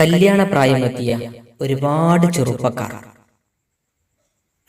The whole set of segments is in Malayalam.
കല്യാണ പ്രായമെത്തിയ ഒരുപാട് ചെറുപ്പക്കാർ.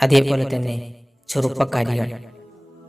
അതേപോലെ തന്നെ ചെറുപ്പക്കാരികൾ.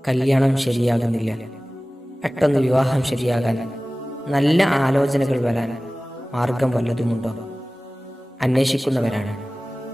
കല്യാണം ശരിയാകുന്നില്ല. പെട്ടെന്ന് വിവാഹം ശരിയാകാൻ നല്ല ആലോചനകൾ വരാൻ മാർഗം വല്ലതുമുണ്ടോ? അന്വേഷിക്കുന്നവരാണ്.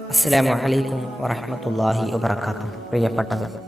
അസ്സലാമു അലൈക്കും വറഹ്മത്തുള്ളാഹി വബറകാതുഹു. പ്രിയപ്പെട്ടവർ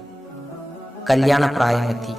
കല്യാണ പ്രായമെത്തി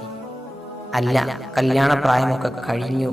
അല്ല കല്യാണ പ്രായമൊക്കെ കഴിഞ്ഞു.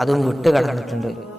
അതും വിട്ടുകടന്നിട്ടുണ്ട്.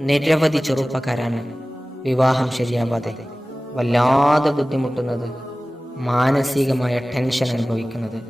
നിരവധി ചെറുപ്പക്കാരാണ്. വിവാഹം ശരിയാവാതെ വല്ലാതെ ബുദ്ധിമുട്ടുന്നത് മാനസികമായ ടെൻഷൻ അനുഭവിക്കുന്നത്.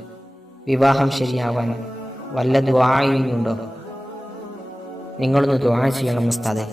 വിവാഹം ശരിയാവാൻ വല്ല ദ്വായുണ്ടോ നിങ്ങളൊന്ന് ദ്വാ ചെയ്യണം ഉസ്താദെ.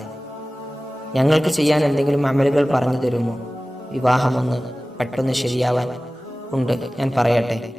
ഞങ്ങൾക്ക് ചെയ്യാൻ എന്തെങ്കിലും അമലുകൾ പറഞ്ഞു തരുമോ? വിവാഹമൊന്ന് പെട്ടെന്ന് ശരിയാവാൻ ഉണ്ട് ഞാൻ പറയട്ടെ.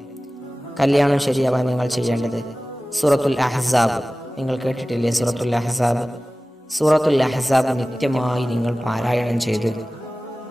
കല്യാണം ശരിയാവാൻ നിങ്ങൾ ചെയ്യേണ്ടത് സൂറത്തുൽ അഹസാബ്. നിങ്ങൾ കേട്ടിട്ടില്ലേ സൂറത്തുൽ അഹ്സാബ്? സൂറത്തുൽ അഹസാബ് നിത്യമായി നിങ്ങൾ പാരായണം ചെയ്ത്.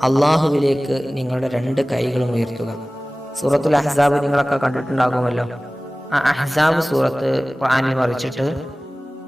അള്ളാഹുവിലേക്ക് നിങ്ങളുടെ രണ്ട് കൈകളും ഉയർത്തുക. സൂറത്തുൽ അഹസാബ് നിങ്ങളൊക്കെ കണ്ടിട്ടുണ്ടാകുമല്ലോ. ആ അഹസാബ് സൂറത്ത് ഖുർആനിൽ മറിച്ചിട്ട്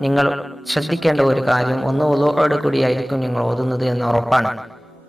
നിങ്ങൾ ശ്രദ്ധിക്കേണ്ട ഒരു കാര്യം ഒന്ന് ഒലോട് കൂടിയായിരിക്കും നിങ്ങൾ ഓതുന്നത് എന്ന് ഉറപ്പാണ്.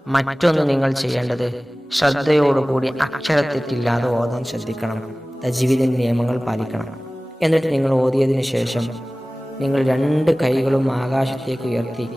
മറ്റൊന്ന് നിങ്ങൾ ചെയ്യേണ്ടത് ശ്രദ്ധയോടുകൂടി അക്ഷരത്തെറ്റില്ലാതെ ഓതാൻ ശ്രദ്ധിക്കണം. ജീവിത നിയമങ്ങൾ പാലിക്കണം. എന്നിട്ട് നിങ്ങൾ ഓതിയതിനു ശേഷം നിങ്ങൾ രണ്ട് കൈകളും ആകാശത്തേക്ക് ഉയർത്തി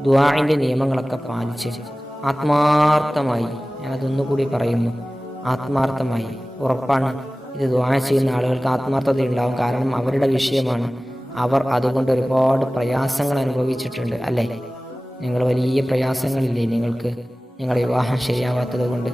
ദ്വാഇന്റെ നിയമങ്ങളൊക്കെ പാലിച്ച് ആത്മാർത്ഥമായി ഞാൻ അതൊന്നുകൂടി പറയുന്നു ആത്മാർത്ഥമായി. ഉറപ്പാണ് ഇത് ദ്വാന ചെയ്യുന്ന ആളുകൾക്ക് ആത്മാർത്ഥത ഉണ്ടാവും കാരണം അവരുടെ വിഷയമാണ്. അവർ അതുകൊണ്ട് ഒരുപാട് പ്രയാസങ്ങൾ അനുഭവിച്ചിട്ടുണ്ട് അല്ലേ? നിങ്ങൾ വലിയ പ്രയാസങ്ങളില്ലേ നിങ്ങൾക്ക്? നിങ്ങളുടെ വിവാഹം ശരിയാവാത്തത് കൊണ്ട്.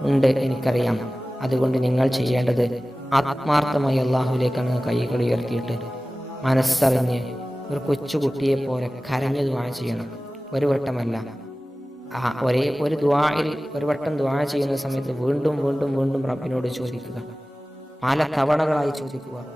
ഉണ്ട് എനിക്കറിയാം. അതുകൊണ്ട് നിങ്ങൾ ചെയ്യേണ്ടത് ആത്മാർത്ഥമായി അള്ളാഹുലേക്കാണ് കൈകൾ ഉയർത്തിയിട്ട്. മനസ്സറിഞ്ഞ് ഒരു കൊച്ചുകുട്ടിയെ പോലെ കരഞ്ഞു ദ്വാ ചെയ്യണം. ഒരു വട്ടമല്ല. ആ ഒരേ ഒരു ദ്വായിൽ ഒരു വട്ടം ദ്വാ ചെയ്യുന്ന സമയത്ത് വീണ്ടും വീണ്ടും വീണ്ടും റബ്ബിനോട് ചോദിക്കുക. പല തവണകളായി ചോദിക്കുക.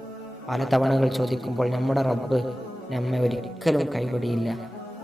പല തവണകൾ ചോദിക്കുമ്പോൾ നമ്മുടെ റബ്ബ് നമ്മെ ഒരിക്കലും കൈപിടിയില്ല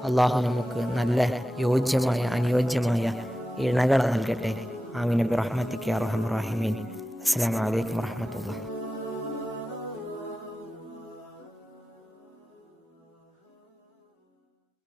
അള്ളാഹു നമുക്ക് നല്ല യോജ്യമായ അനുയോജ്യമായ ഇണകൾ നൽകട്ടെ. ആമീൻ. നബി റഹ്മത്തിക്ക് അറഹമുറാഹിമീൻ അസ്സാം വലൈക്കും വാഹമത്തുള്ള